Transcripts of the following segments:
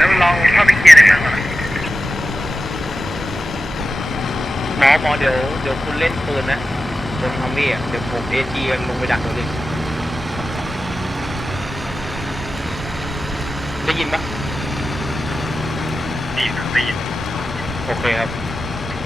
แล้วลองเข้าไปเคลียร์ในเมืองก่อนหมอหมอเดี๋ยวเดี๋ยวคุณเล่นปืนนะบนคอมบี้อะเดี๋ยวผมเอจีลงไปดักตัวดิได้ยินปะตีนตีนโอเคครับ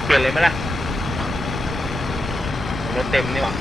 เปลี่ยนเลยไหมล่ะรถเต็มนี่หว่า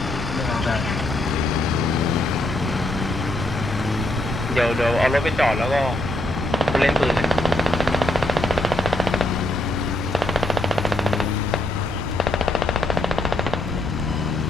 เดี๋ยวเดี๋ยวเอารถไปจอดแล้วก็ คุณเล่นปืนเลย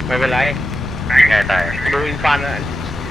ไม่เป็นไร ยังไงตายดูอินฟันอะ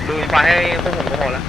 ดูอินฟันให้พวกผมก็พอแล้ว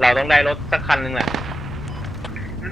เราต้องได้รถสักคันหนึ่งแหละ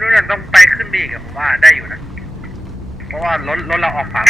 นู่นต้องไปขึ้นไปอีกอะผมว่าได้อยู่นะ เพราะว่ารถรถเราออกขวา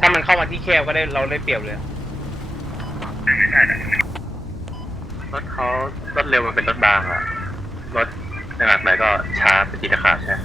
ถ้ามันเข้ามาที่แคบก็ได้เราได้เปรียบเลยรถเขารถเร็วมันเป็นรถบางอะรถหนักๆหน่อยก็ช้าไปทีละขาดใช่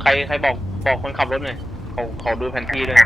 ใครใครบอกบอกคนขับรถหน่อยเขาเขาดูแผนที่ด้วย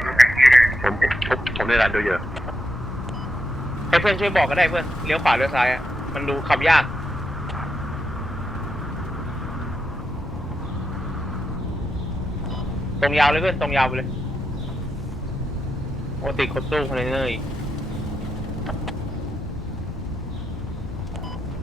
ผมผมผมได้ร้านดูเยอะให้เพื่อนช่วยบอกก็ได้เพื่อนเลี้ยวขวาเลี้ยวซ้ายอะมันดูขับยาก ตรงยาวเลยเพื่อนตรงยาวไปเลยโอติดคดตู้คอนเทนเนอร์อีก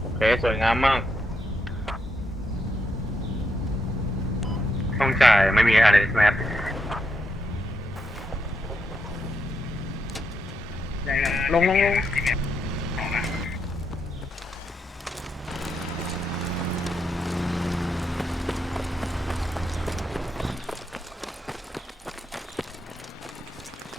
โอเคสวยงามมาก ต้องจ่ายไม่มีอะไรใช่ไหมครับ ลงลงลง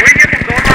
อุ้ยเนี่ยผมโดนมา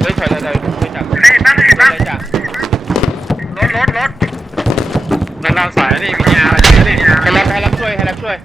เฮ้ยถอยถอยถอยถอยจาก เฮ้ยบ้างเฮ้ย ถ บ้าง อยจาก รถรถรถนั่นเราสายนี่มียาอะไรนี่ ให้รับให้รับช่วยให้รับช่วย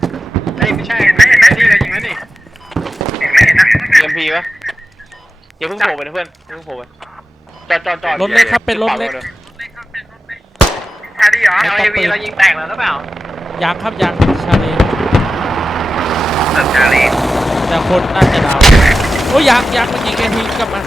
เฮ้ยไม่ใช่ไม่เห็นนี่เลยยิงไหมนี่ไม่เห็นนะ เอ็มพีปะอย่าเพิ่ งโผล่ไปนะเพื่อนอย่าเพิ่งโผล่ไปจอดจอดจอดรถเล็กครับเป็นรถเล็ก ชาดีเหรอไม่ต้องปืนยิงแตกแล้วหรือเปล่ายังครับยังชาลีสัตว์ชาลีแต่คนน่าจะดาวโอ้ยยังยังมันยิงเอทีกลับมา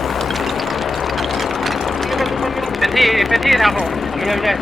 เป็นที่เป็นที่ทางผมไม่ใช่ไม่ใช่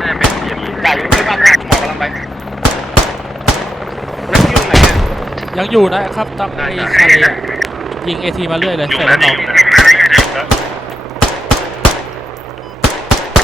น่าเป็นที่จ่ายอยู่ที่บ้านนะหมอกำลังไปแล้วอยู่ไหนเนี่ย ยังอยู่นะครับตอนไอ้ชาลีอะยิงเอทีมาเรื่อยเลยใส่แล้วน้อง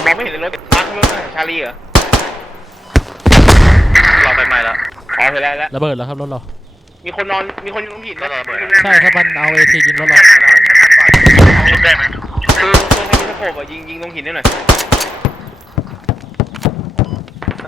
มองไม่เห็นเลยรถมาร์ครถน่ะชาลีเหรอเราไปใหม่แล้วอ๋อเห็นแล้วแล้วระเบิดแล้วครับรถเรา มีคนนอน มีคนอยู่ตรงหินก็ระเบิดใช่ถ้ามันเอาเอทียิงรถเราชุบได้ไหมคือคนที่มีสโคปอะยิงยิงตรงหินได้หน่อย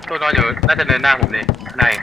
ตัวนอนอยู่น่าจะเนินหน้าผมนี่นาย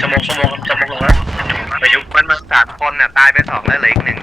ชั่วโมงชั่วโมงชั่วโมงลงแล้ว ประยุกต์มันมาสามคนน่ะตายไปสองแล้วเหลืออีกหนึ่ง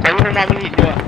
ใครมีคนนอนบนหินอยู่อะ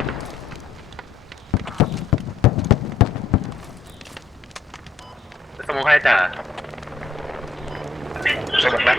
สมุกให้จ่าชุบแล้ว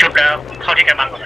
ชุบแล้วเข้าที่กันบังก่อน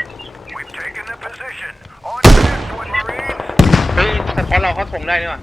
We've taken the position. On to this one, Marines. เฮ้ยสะท้อนเราเข้าทงได้นี่หว่า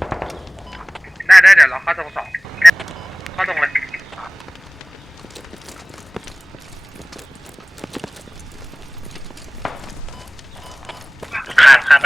ได้ได้เดี๋ยวเราเข้าตรงสองเข้าตรงเลย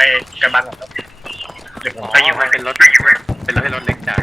ข้ามข้ามไปกันบังก่อยวผมไปยิงให้เป็นรถ เป็นรถให้รถเล็กจ่า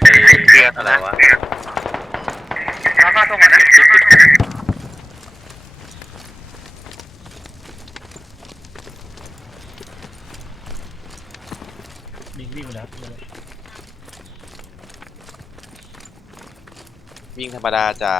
ไอ้เครื่องอะไรวะเราเข้าตรงก่อนนะวิ่งวิ่งแล้ววิ่งธรรมดาจะ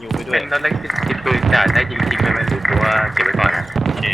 อยู่ไปด้วยเป็นรถเล็กติดปืนจ่าได้จริงๆเลยไหมหรือว่าเก็บไว้ก่อนนะโอเค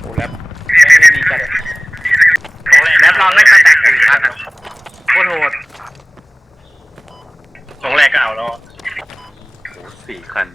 โอ้แรปแม่งไม่ดีจัด แล้วเราไม่สแต็กสี่คันอะโคตรโหดของแรกเก่าแล้วสี่คัน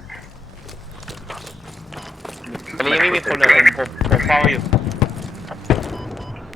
ตอนนี้ยังไม่มีคนเลยผมผมผม เฝ้าอยู่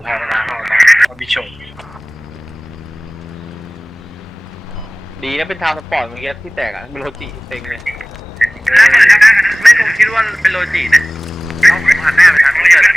เอาละเอาละเอาบิชมดีนะเป็นทาวน์สปอร์ตเมื่อกี้ที่แตกอะเป็นโรจิเต็งเลยไม่คงคิดว่าเป็นโลจินะเขาหันหน้าไปทางนู้นเลย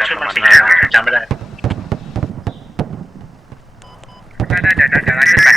ไมันสีอะไรจำไม่ได้ได้ได้เดี๋ยวเดี๋ยวเดี๋ยวเราขึ้นไป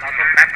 เราตรงแป๊บ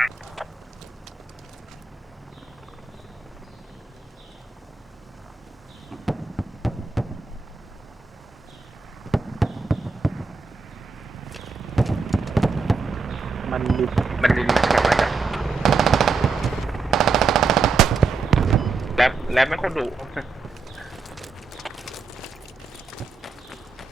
มันดิมันดินแข็งมาจากแรปแรปไม่คนดุ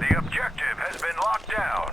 The objective has been locked down.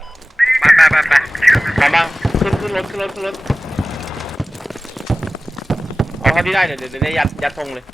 ไปไปไปไป มาบ้างขึ้นขึ้นรถขึ้นรถขึ้นรถเอาเท่าที่ได้เดี๋ยวเดี๋ยวเดี๋ยวยัดยัดธงเลย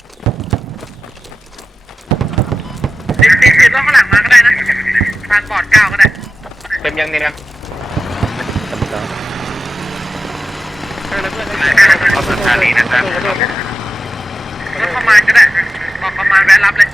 ติดติดติดรถข้างหลังมาก็ได้นะทางบอร์ดเก้าก็ได้เต็มยังเต็มยังเออแล้วเพื่อนขอบคุณทารีนะครับขอโทษขอโทษรถประมาณก็ได้บอกประมาณแวะรับเลย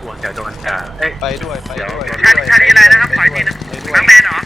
ห่วงจะโดนจ่าเอ้ยไปด้วยไปด้วยชาชาลีอะไร นะครับขออีกทีนะแบงค์แมนเหรอ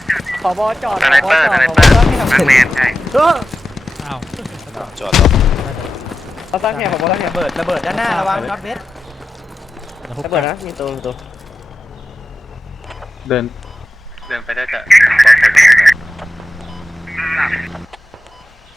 ขอบอจอดสไนเปอร์สไนเปอร์แบงค์แมนใช่เอออ้าวจอดแล้วเราตั้งแถบขอบอตั้งแถบระเบิดระเบิดด้านหน้าระวังน็อตเวสเดี๋ยวผมระเบิดนะมีตัวมีตัวเดิน เดินไปได้แต่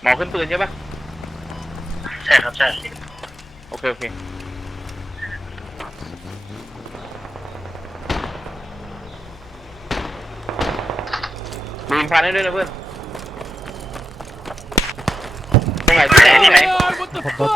หมอขึ้นปืนใช่ปะใช่ครับใช่โอเคโอเค ดูอินฟันได้ด้วยนะเพื่อนตรงไหนที่ไหนที่ไหนผมโดน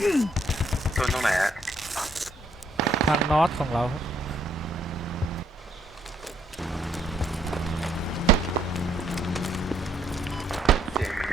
ยิงโดนตรงไหนอะทางนอตของเราครับเสียงมัน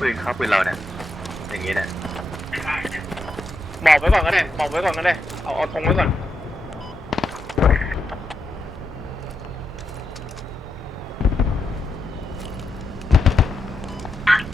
ปืนเข้าปืนเราเนี่ยอย่างงี้เนี่ยบอกไว้ก่อนก็ได้บอกไว้ก่อนก็ได้เอาเอาธงไว้ก่อน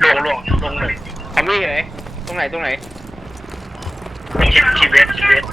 ลงลงลงหนึ่ง ทำนี่ไหน ต รงไหนตรงไหนทีทีเวสทีเวส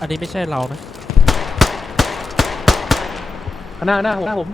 อันนี้ไม่ใช่เรานะหน้าหน้าผมหน้าผม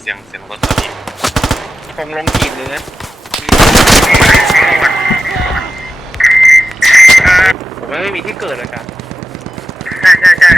เสียงเสียงรถตอนนี้ธงลงกีบเลยนะผมไม่มีที่เกิดเลยกัน ใช่ใช่ใช่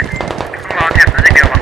ต้องรอแถบนั้นอย่างเดียวอะ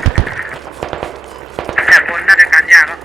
แถบบนน่าจะการยากแล้ว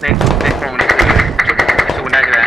ในในโครงนี่คือชุดชูได้ใช่ไหม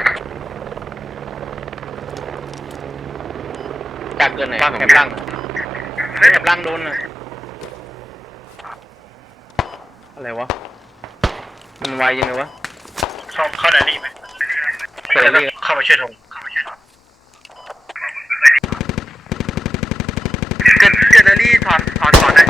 จากเกินไหนบ้านผมแถบล่างอะเฮ้ยแถบล่างโดนอะอะไรวะ มันไวยังไงวะ เข้าเข้าแดนลี่ไหมเข้าแดนลี่เข้ามาช่วยทงเกิดเกิดแดนลี่ถอนถอนถอนได้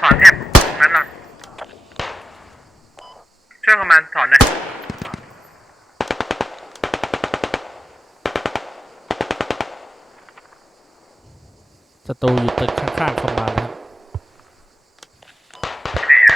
ถอนแท็บนั้นหรอช่วยประมาณถอนได้ ศัตรูอยู่ตึกข้างๆคอมมานด์นะครับ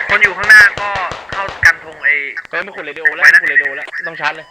คนอยู่ข้างหน้าก็เข้ากันทงไอเฮ้ยไม่ขุดเรดิโอแล้วไว้ไม่นะขุดเรดิโอแล้วต้องชาร์จเลย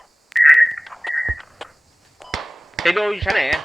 เรดิโออยู่ชั้นไหนอะ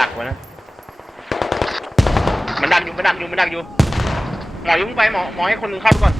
ดักไว้นะมันดักอยู่มันดักอยู่มันดักอยู่หมอยุ่งไปหมอหมอให้คนหนึงเข้าไปก่อน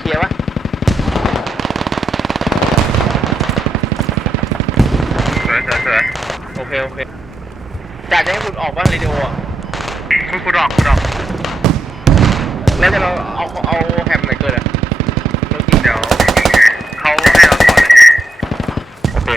เคลียร์ปะ สวยสวยสวยโอเคโอเคจากจะให้คุณออกบ้านเรดิโออะคุณคุณดอกคุณดอกแล้วจะเราเอาเอาแฮมไหนเกินอะเรากิน เดี๋ยวเขาให้เราถอดเลย โอเค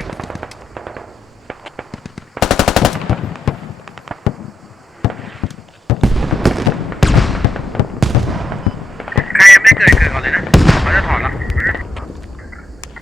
ใครยังไม่เกิดเกิดก่อนเลยนะเขาจะถอดแล้ว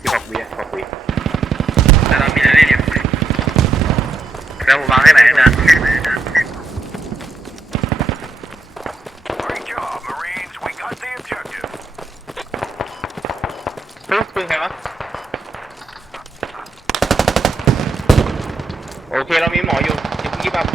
ที่หกวิอะหกวิ แต่เรามีเรื่อยๆอยู่เดี๋ยวผมวางให้ไหนนะ Great job, Marines. We got the objective. เฮ้ยปืนใครวะโอ เคเรามีหมออยู่เดี๋ยวพี่แบบ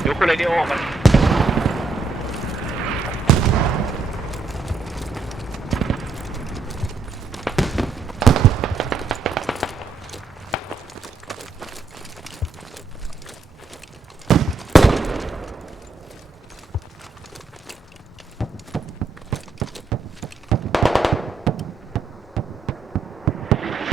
เดี๋ยวคุณเรดิโอออกมัน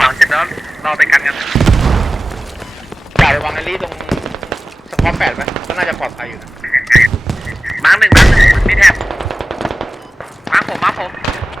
ฝังเสร็จแล้วเราไปกันกัน จ่ายไปวางแอลลี่ตรงสปอร์ตแปดไหมก็น่าจะปลอดภัยอยู่นะ มาร์กหนึ่งมาร์กหนึ่งมีแท็บ มาร์กผมมาร์กผ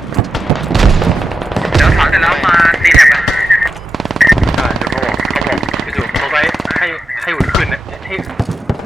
ม เดี๋ยวถอนเสร็จแล้วมาตีแท็บกันอ่าเดี๋ยวเขาบอกเขาบอกพี่จูเขาไว้ให้ให้หุ่นขึ้นนะให้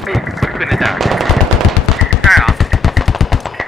ให้หุ่นขึ้นนะจ๊ะใช่เหรอ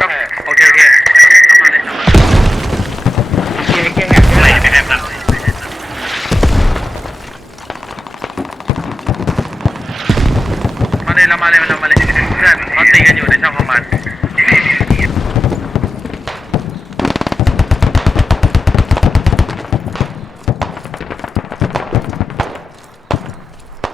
ก็โอเคโอเคทำมาเลยทำมาเลย โอเคแค่แฮม อะไร แค่ ในแท็บนะมาเลยเรามาเลยเรามาเลยเพื่อนเขาตีกันอยู่ในช่องคอมมานด์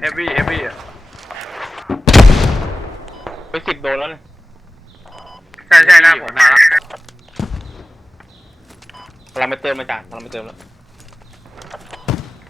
เฮฟวี่เฮฟวี่อะ ไปสิบโดนแล้วเนี่ย ใช่ใช่หน้าผมมาแล้ว เราไม่เติมมาจ่ายเราไม่เติมแล้ว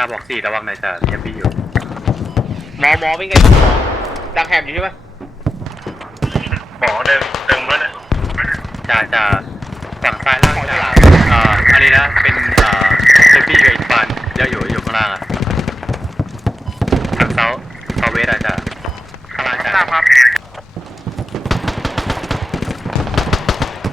จ่าบอกสี่ระวังหน่อยจ่าเฮฟวี่อยู่หมอหมอเป็นไงดักแฮมอยู่ใช่ไหมหมอเดินเดินแล้วเนี่ยจ่าจ่าฝั่งซ้ายล่างจ่าอ่าอันนี้นะเป็นอ่าเฮฟวี่กับอีกฟันเยอะอยู่อยู่ข้างล่างอะทางเซาเซาเวสอะจ่าข้างล่างจ่าครับ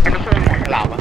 ให้มาช่วยหมอฉลามอะ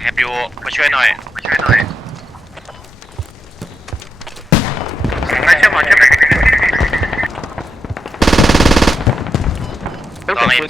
แฮปยูมาช่วยหน่อยมาช่วยหน่อย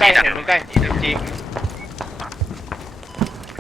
เฮ้ยผมคุยใกล้ผมคุยใกล้จริง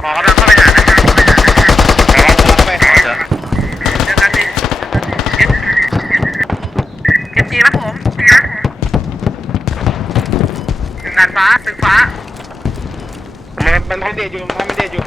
หมอกำลังเข้าไปหานะหมอเราเข้าไปหมอเจอเจอกันดิเก็บจีครับผมถึงดาดฟ้าตึกฟ้ามันมันไม่เดทอยู่มันไม่เดทอยู่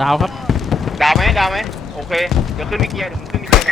ดาวครับดาวไหมดาวไหมโอเค เดี๋ยวขึ้นมีเกียร์เดี๋ยวผมขึ้นมีเกียร์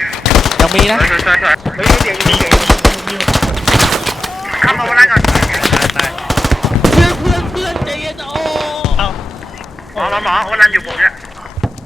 ยังมีนะสวยสวยสวยเฮ้ยมีเสียงอยู่มีเสียง อยู่ข้ามาวันนั้นก่อนเพื่อนเพื่อนเพื่อนใจเย็นโอ้หมอหมอหมอวันนั้นอยู่ผมเนี่ย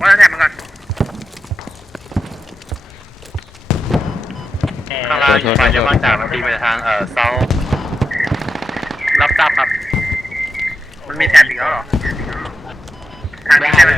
วันนั้นแถมมาก่อนข้างล่างอยู่ฝ่ายเยอะมากจากตีไปทางเอ่อเซารับทราบครับ มันมีแถบอีกแล้วเหรอทางนี้ใช่ไหม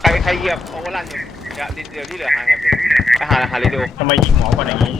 ใครใครเหยียบโอเวอร์รันอยู่เดี๋ยวเดี๋ยวที่เหลือหาไงไปหาหาเรดิโอทำไมยิงหมอก่อนอย่างนี้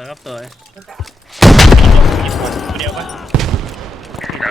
วยครับสวยเดี๋ยว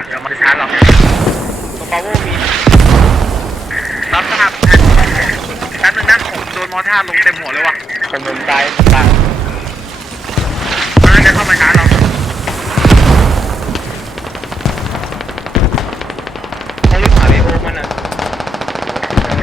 เดี๋ยวมันชาร์จเราตรงปาโวมีนะรับทราบแป๊บนึงนะผมโดนมอท่าลงเต็มหัวเลยว่ะผมผมตายผมตายมันน่าจะเข้ามาชาร์จเรา ต้องรีบหาเลโอมันอะ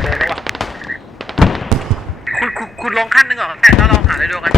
โดนแล้วว่ะ คุณคุณคุณลงขั้นหนึงเหรอแต่แล้วเราหาเลยดูกัน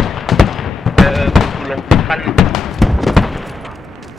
เออคุณลงกัน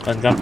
กั นครับ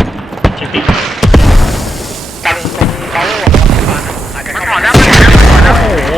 กันตรงปาโวอาจจะมันเข้าถอมาดแล้วมันถอดแล้วมันถอดแล้วโอ้โห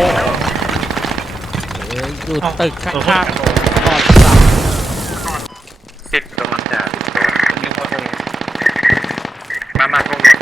เอ้ยอยู่ตึกข้างๆตอดสามติดกำลังจะ ยิงพอตรง มามาตรงรถ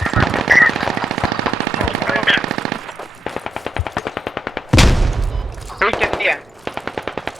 เฮ้ยเจ็ดเนี่ย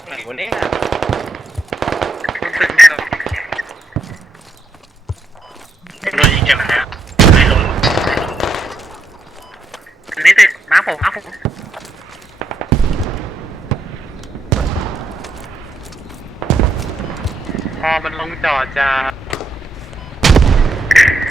ไหนวันนี้อะ คุณตึกแน่นอนโดนยิงจากไหนไม่โดนอันนี้ติดมาผมมาผมพอมันลงจอดจะ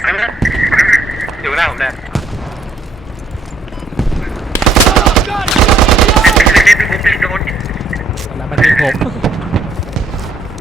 ไม่ไม่อยู่หน้าผมเลยติดโดน แล้วมันยิงผม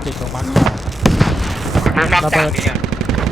ติดลงมา ดูมากจากเนี่ย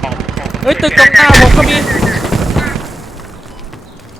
ของของ เฮ้ยตึกตรงหน้าผมก็มี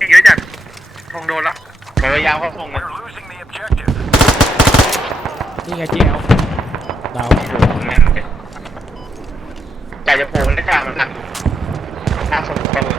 เยอะจัดทงโดนละ พยายามเข้าตรงนะ We're losing the objective. นี่ไงเจียวดาวแม่งเลยอยากจะโผล่ในกลางมันหนักหน้าสมบูรณ์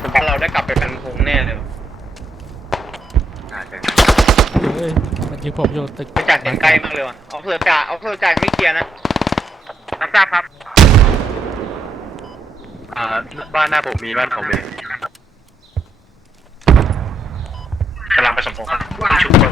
ผมว่าเราได้กลับไปเป็นพงแน่เลยเฮ้ยมันยิงผมอยู่ตึกไปจากเสียงไกลมากเลยว่ะเอาเสือจ่าเอาเสือจ่าไม่เคลียร์นะรับทราบครับอ่า บ้านหน้าผมมีบ้านผมเองกำลังไปสมพงษ์ชุบคน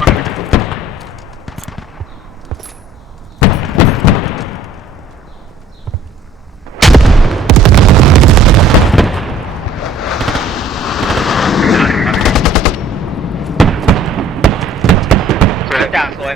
เสือจ่าสวย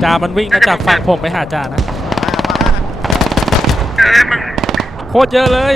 จ่ามันวิ่งมาจากฝั่งผมไปหาจ่านะ โคตรเยอะเลย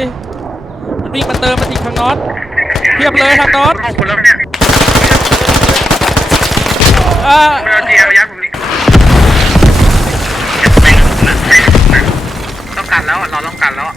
มันวิ่งมาเติมมันอีกทางน็อตเทียบเลยทางน็อตขอบคุณแล้วเนี่ยอ่าไม่อาจีเอายัดผมนี่ต้องการแล้วอะเราต้องการแล้วอะ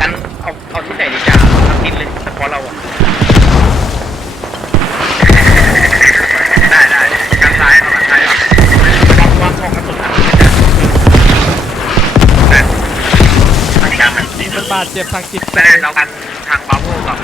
กันเอาเอาที่ไหนดีจ่าเอาทิศเลยเฉพาะเราอะ บาดเจ็บทางจิตใจได้เรากันทางบาโวกับ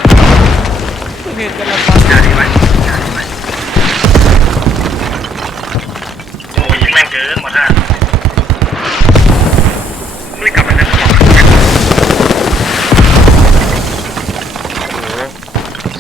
เห็นกันแล้วครับจ่าดีไว้โอ้ยแม่งเกินหมดฮะไม่กลับมาแล้วหรอก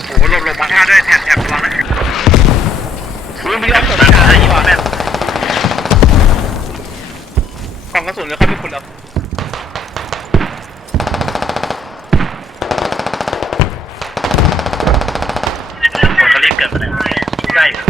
โอ้โหหลบหลบมาท่าด้วยแถบแถบระวังนะ อุ้ยมีรอบสนจ่าดีกว่ากล่องกระสุนเลยเขาไม่คุณแล้ว คนเขาเล่นเกินไปไหนได้อยู่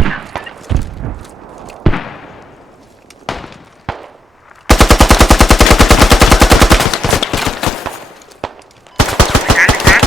ช้าช้า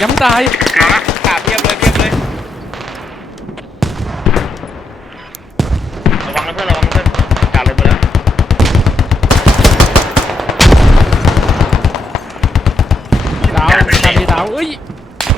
ย้ำตาย เอาละ จ่าเพียบเลยเพียบเลยระวังนะเพื่อนระวังนะเพื่อนจ่าลงไปแล้ว ดาวทำดีดาวเอ้ย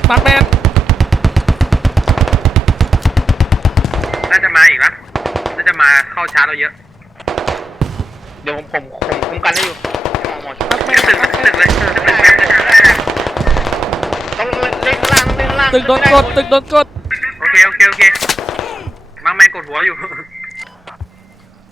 มาร์คแมนน่าจะมาอีกละน่าจะมาเข้าชาร์จเราเยอะ เดี๋ยวผมผมผมคุ้มกันให้อยู่มองมองมาร์คแมนตึกตึกเลยตึกเลยต้องเล่นข้างล่างต้องเล่นข้างล่างตึกโดนกดตึกโดนกดโอเคโอเคโอเคมาแมนกดหัวอยู่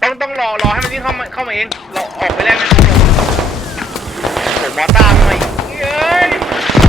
ต้องต้องรอรอให้มันวิ่งเข้ามาเข้ามาเองเราออกไปแรกไม่ถูกผมมอต้ามาอีกเย้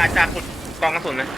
จาจ่าขุดกองกระสุนนะ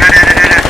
หนาน้าหน้า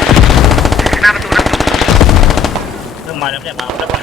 หน้านประตูนะเริ่มมาแล้วเนี่ยมาแล้วป่ะ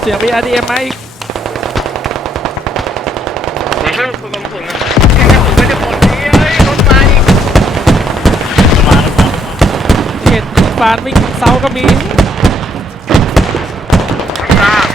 เสียบไปอาร์ดีเอ็มไหม ห็นฟานวิ่งเซาก็มี ข้าง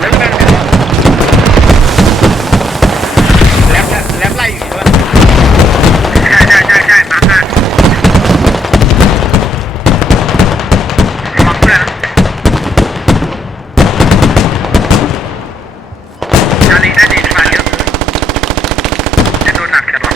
แล้วแม่งแลบแลบไล่อยู่ด้วยใช่ใช่ใช่ใช่มาค่ะมาเพื่อนชาลีน่าจะมาเยอะจะโดนหนักจัดหรอ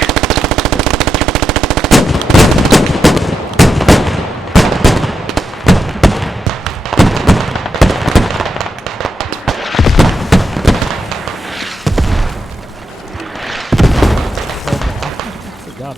สุดยอด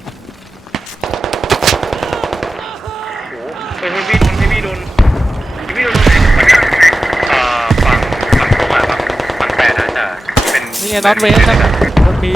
โอ้โหเป็นพี่พี่โดนพี่พี่โดนพี่พี่โดนตรงไหน เอ่อฝั่งฝั่งพวกอะฝั่งฝั่งแปดนะจะเป็น นี่ไงน็ อตเวสนะมันมี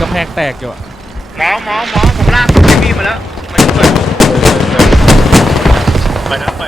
กำแพงแตกอยู่อะหมอหมอหมอผมลากพี่พี่มาแล้ว มันเปิดไปนะไป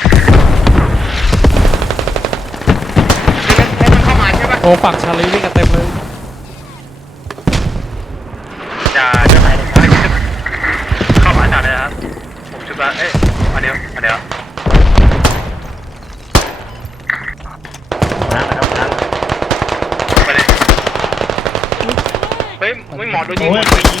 ไม่หมอโดนำยิงโอ้หมยดไปยิง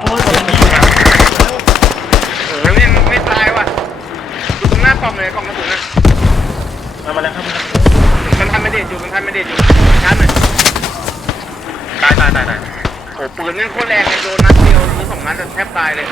โอ้ยไปยิงโอ้ยยังไม่ตายว่ะอยู่ตรงหน้าปอมเลยกล่องกระสุนน่ะมามาแล้วครับมันทันไม่เด็ดอยู่มันทันไม่เด็ดอยู่ชาร์จหน่อยตายตายตายตายโอ้ปืนนี่โคตรแรงเลยโดนนัดเดียวหรือสองนัดจะแทบตายเลย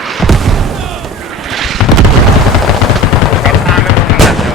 ขอทานไม่หมดนัดเดียว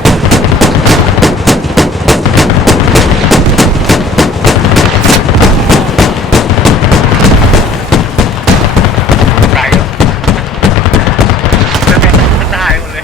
ตายเยอะไม่ตายหมดเลย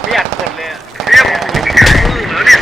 ไม่อยากกดเลยอะเนี่ยผมมือแล้วเนี่ย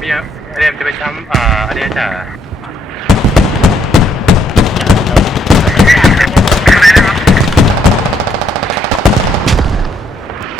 พี่ครับเรียมจะไปช้ำอ่าอันนี้จะ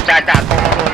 จ่าจ่าตรงมาบน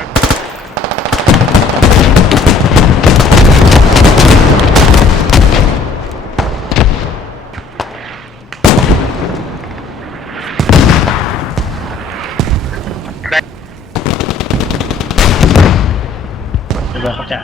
เดี๋ยวเขาจะ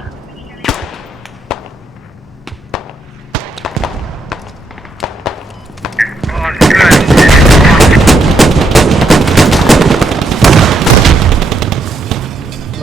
อ๋อเพื่อ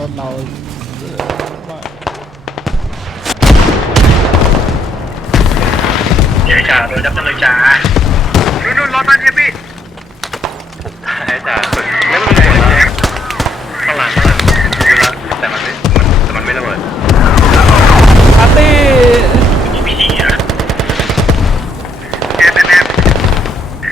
น รถเราเดี๋ยวจ่าโดยดับเบิลจ่านู่นนู่นรถมันเนี่ยพี่ไอ้จะ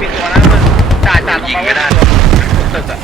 ปิดตัวนะมึงจ่าจ่าตรงบาโบ้มีตัวตึกอะ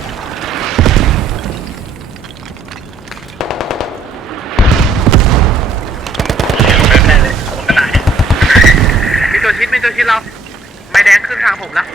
แน่เลยผมก็ได้ มีตัวชิดมีตัวชิดเรา ไม่แดงขึ้นทางผมแล้ว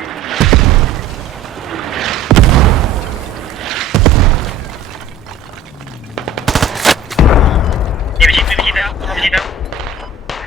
นี่ไปชิดไม่ไปชิดแล้วไม่ไปชิดแล้ว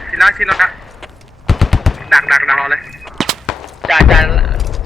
ชิดแล้วชิดแล้วนะดักดักดักรอเลยจ่าจ่า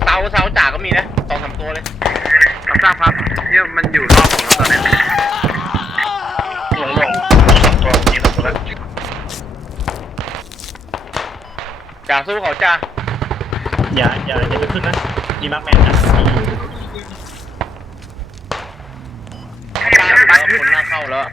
เตาเสาจ่าก็มีนะสองสามตัวเลยรับทราบครับเนี่ยมันอยู่รอบผมแล้วตอนนี้ หลงหลงสองตัวยิงสองตัวแล้ว จ่าสู้เขาจ่า อย่าอย่าอย่าไป ขึ้นนะดีมากแมนนะตามไปคนหน้าเข้าแล้ว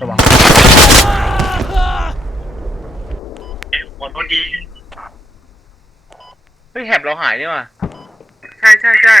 ระวังหมดพอดีเฮ้ยแหบเราหายนี่ว่ะใช่ใช่ใช่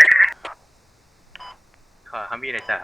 ขอฮัมมี่หน่อยจ้า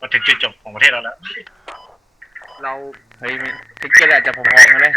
มาถึงจุดจบของประเทศเราแล้ว เราเฮ้ยทิกเก็ตอาจจะพอๆกันเลย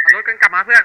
เอารถกันกลับมาเพื่อน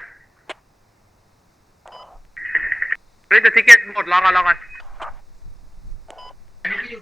เฮ้ยเดี๋ยวทิกเก็ตหมดรอก่อนรอก่อน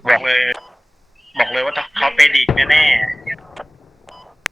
บอกเลย บอกเลยว่าเขาเป็นอีกแน่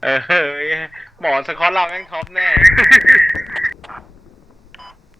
เออเฮ้ยหมอสกอตเราแม่งท็อปแน่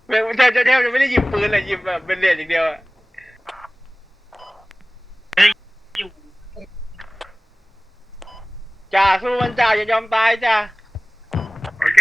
แม่งเจ้าเจ้าเจ้าจะไม่ได้หยิบปืนเลยหยิบแบบเป็นเหรียญอย่างเดียวอะๆอยู่จ่าสู้มันจ่าอย่ายอมตายจ่าโอเค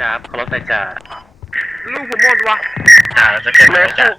จ้าเคารพแต่จ้าลูกผมหมดว่ะจ่าเราจะเก็บเหลืไว้อหจ่าก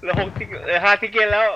เหลือหกทิกเหลือห้าทิกเก็ตแล้ว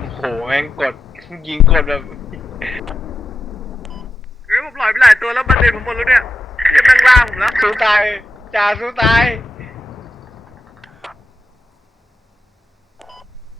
โอ้โหแม่งกดยิงกดแบบเฮ้ยผมปล่ อยไปหลายตัวแล้วบันเดนผมหมดแล้วเนี่ยเรียแม่งล่าผมแล้วสู้ตายจ่าสู้ตาย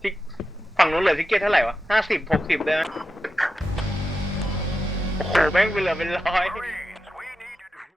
ทิกฝั่งนู้นเหลือทิกเก็ตเท่าไหร่วะห้าสิบหกสิบได้ไหมโอ้โหแม่งไปเหลือเป็นร้อย